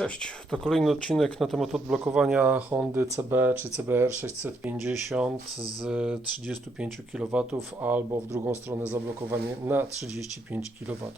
Cześć, to kolejny odcinek na temat odblokowania Hondy CB czy CBR 650 z 35 kW albo w drugą stronę zablokowanie na 35 kW.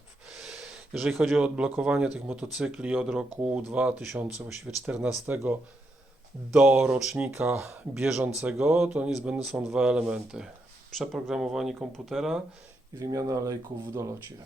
Jeżeli chodzi o odblokowanie tych motocykli od roku 2014 do rocznika bieżącego, to niezbędne są dwa elementy. Przeprogramowanie komputera i wymiana lejków w dolocie.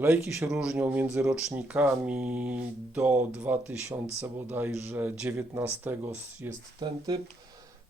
Lejki się różnią między rocznikami do 2000 bodajże 19 jest ten typ,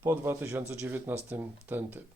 po 2019 ten typ.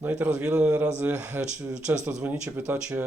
No i teraz wiele razy, e, często dzwonicie, pytacie,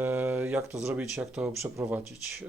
jak to zrobić, jak to przeprowadzić.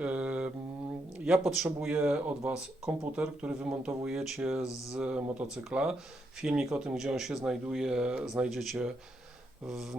Ja potrzebuję od Was komputer, który wymontowujecie z motocykla. Filmik o tym, gdzie on się znajduje, znajdziecie w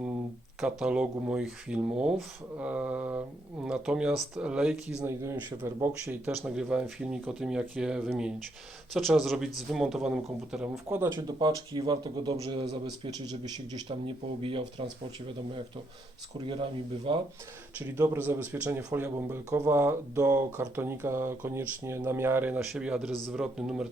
katalogu moich filmów. E, Natomiast lejki znajdują się w Airboxie i też nagrywałem filmik o tym, jak je wymienić. Co trzeba zrobić z wymontowanym komputerem? Wkładacie do paczki, warto go dobrze zabezpieczyć, żeby się gdzieś tam nie poobijał w transporcie. Wiadomo, jak to z kurierami bywa. Czyli dobre zabezpieczenie, folia bąbelkowa, do kartonika koniecznie na miarę, na siebie adres zwrotny, numer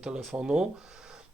telefonu.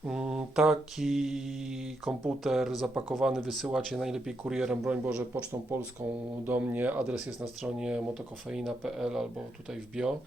Mm, Taki komputer zapakowany wysyłacie najlepiej kurierem, broń Boże, pocztą polską do mnie. Adres jest na stronie motokofeina.pl albo tutaj w bio.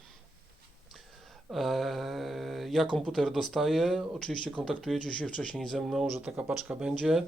Eee, Ja komputer dostaję. Oczywiście kontaktujecie się wcześniej ze mną, że taka paczka będzie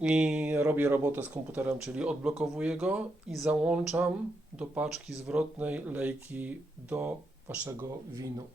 i robię robotę z komputerem, czyli odblokowuję go i załączam do paczki zwrotnej lejki do waszego winu.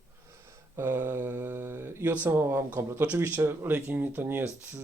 Eee, I odsyłam komplet. Oczywiście lejki to nie jest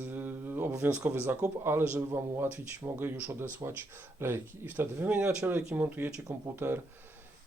y, obowiązkowy zakup, ale żeby Wam ułatwić, mogę już odesłać lejki. I wtedy wymieniacie lejki, montujecie komputer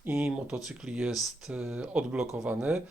i motocykl jest y, odblokowany.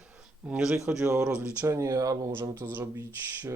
Jeżeli chodzi o rozliczenie, albo możemy to zrobić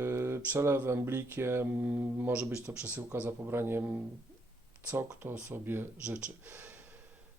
przelewem, blikiem, może być to przesyłka za pobraniem, co kto sobie życzy.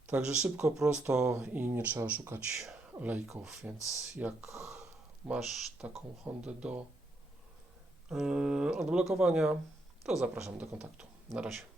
Także szybko, prosto i nie trzeba szukać lejków, więc jak masz taką Hondę do yy, odblokowania, to zapraszam do kontaktu. Na razie.